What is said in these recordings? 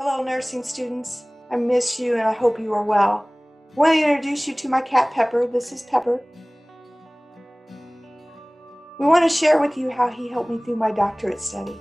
Hello, nursing students. I miss you and I hope you are well. I want to introduce you to my cat Pepper. This is Pepper. We want to share with you how he helped me through my doctorate study.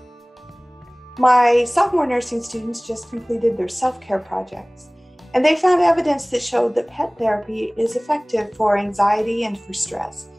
My sophomore nursing students just completed their self care projects, and they found evidence that showed that pet therapy is effective for anxiety and for stress.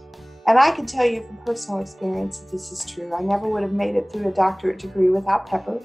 And I can tell you from personal experience that this is true. I never would have made it through a doctorate degree without Pepper.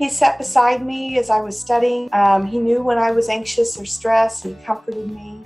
He sat beside me as I was studying. Um, he knew when I was anxious or stressed, he comforted me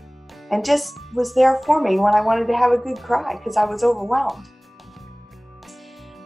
and just was there for me when I wanted to have a good cry because I was overwhelmed.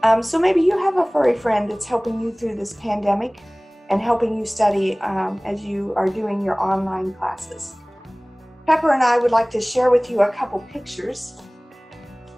Um, so maybe you have a furry friend that's helping you through this pandemic and helping you study um, as you are doing your online classes. Pepper and I would like to share with you a couple pictures.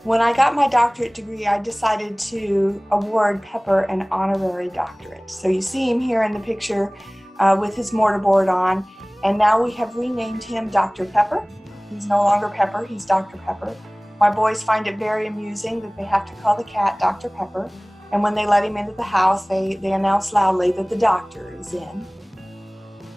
When I got my doctorate degree, I decided to award Pepper an honorary doctorate. So you see him here in the picture uh, with his mortarboard on, and now we have renamed him Dr. Pepper. He's no longer Pepper, he's Dr. Pepper. My boys find it very amusing that they have to call the cat Dr. Pepper. And when they let him into the house, they, they announce loudly that the doctor is in.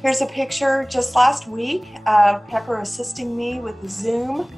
Here's a picture just last week of Pepper assisting me with the Zoom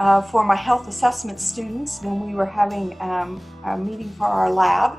uh, for my health assessment students when we were having um, a meeting for our lab.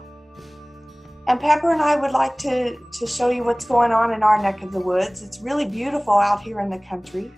And Pepper and I would like to, to show you what's going on in our neck of the woods. It's really beautiful out here in the country.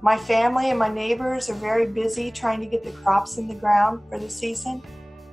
My family and my neighbors are very busy trying to get the crops in the ground for the season,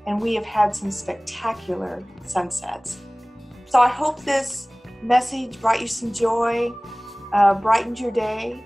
and we have had some spectacular sunsets. So I hope this message brought you some joy, uh, brightened your day.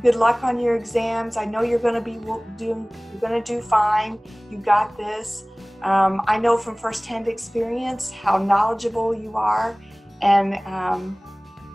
Good luck on your exams. I know you're going to be doing, you're going to do fine. You got this. Um, I know from firsthand experience how knowledgeable you are, and um,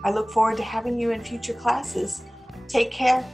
I look forward to having you in future classes. Take care.